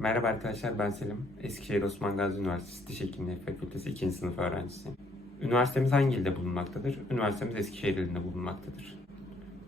Merhaba arkadaşlar ben Selim. Eskişehir Osman Gazi Üniversitesi Diş Hekimliği Fakültesi 2. sınıf öğrencisiyim. Üniversitemiz hangi ilde bulunmaktadır? Üniversitemiz Eskişehir ilinde bulunmaktadır.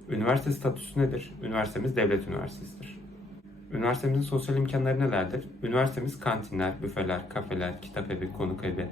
Üniversite statüsü nedir? Üniversitemiz devlet üniversitesidir. Üniversitemizin sosyal imkanları nelerdir? Üniversitemiz kantinler, büfeler, kafeler, kitap evi, konuk evi,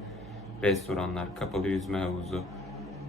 restoranlar, kapalı yüzme havuzu,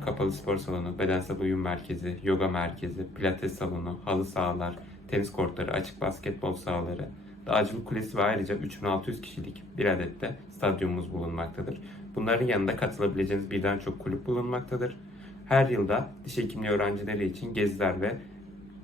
kapalı spor salonu, bedensel uyum merkezi, yoga merkezi, pilates salonu, halı sahalar, tenis kortları, açık basketbol sahaları, Dağcılık Kulesi ve ayrıca 3600 kişilik bir adet de stadyumumuz bulunmaktadır. Bunların yanında katılabileceğiniz birden çok kulüp bulunmaktadır. Her yılda diş hekimliği öğrencileri için geziler ve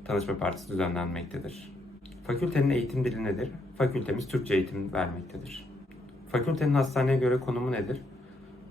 tanışma partisi düzenlenmektedir. Fakültenin eğitim dili nedir? Fakültemiz Türkçe eğitim vermektedir. Fakültenin hastaneye göre konumu nedir?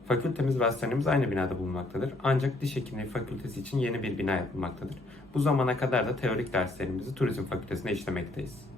Fakültemiz ve hastanemiz aynı binada bulunmaktadır. Ancak diş hekimliği fakültesi için yeni bir bina yapılmaktadır. Bu zamana kadar da teorik derslerimizi turizm fakültesinde işlemekteyiz.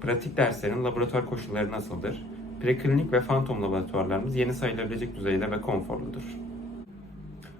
Pratik derslerin laboratuvar koşulları nasıldır? Preklinik ve fantom laboratuvarlarımız yeni sayılabilecek düzeyde ve konforludur.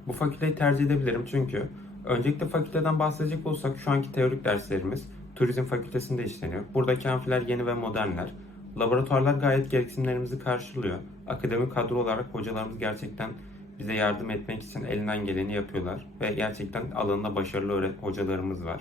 Bu fakülteyi tercih edebilirim çünkü öncelikle fakülteden bahsedecek olursak şu anki teorik derslerimiz turizm fakültesinde işleniyor. Buradaki amfiler yeni ve modernler. Laboratuvarlar gayet gereksinimlerimizi karşılıyor. Akademik kadro olarak hocalarımız gerçekten bize yardım etmek için elinden geleni yapıyorlar ve gerçekten alanında başarılı hocalarımız var.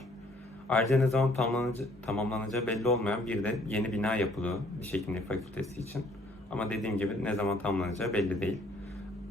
Ayrıca ne zaman tamamlanacağı, tamamlanacağı belli olmayan bir de yeni bina yapılıyor diş hekimliği fakültesi için. Ama dediğim gibi ne zaman tamamlanacağı belli değil.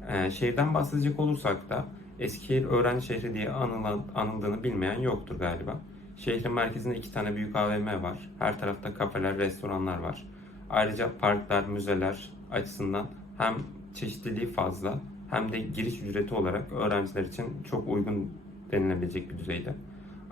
Ee, şehirden bahsedecek olursak da Eskişehir öğrenci şehri diye anılan, anıldığını bilmeyen yoktur galiba. Şehrin merkezinde iki tane büyük AVM var. Her tarafta kafeler, restoranlar var. Ayrıca parklar, müzeler açısından hem çeşitliliği fazla hem de giriş ücreti olarak öğrenciler için çok uygun denilebilecek bir düzeyde.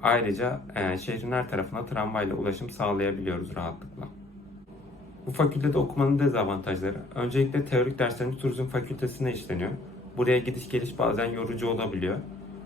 Ayrıca e, şehrin her tarafına tramvayla ulaşım sağlayabiliyoruz rahatlıkla. Bu fakültede okumanın dezavantajları. Öncelikle teorik derslerimiz turizm fakültesine işleniyor. Buraya gidiş geliş bazen yorucu olabiliyor.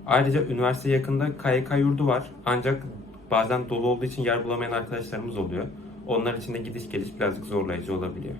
Ayrıca üniversite yakında KYK yurdu var. Ancak bazen dolu olduğu için yer bulamayan arkadaşlarımız oluyor. Onlar için de gidiş geliş birazcık zorlayıcı olabiliyor.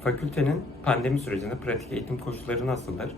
Fakültenin pandemi sürecinde pratik eğitim koşulları nasıldır?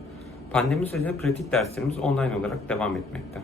Pandemi sürecinde pratik derslerimiz online olarak devam etmekte.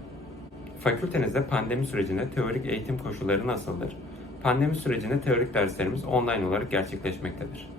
Fakültenizde pandemi sürecinde teorik eğitim koşulları nasıldır? Pandemi sürecinde teorik derslerimiz online olarak gerçekleşmektedir.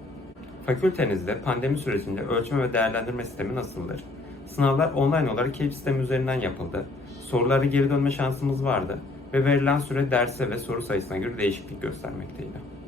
Fakültenizde pandemi sürecinde ölçme ve değerlendirme sistemi nasıldır? Sınavlar online olarak CAPE sistemi üzerinden yapıldı. Sorulara geri dönme şansımız vardı ve verilen süre derse ve soru sayısına göre değişiklik göstermekteydi.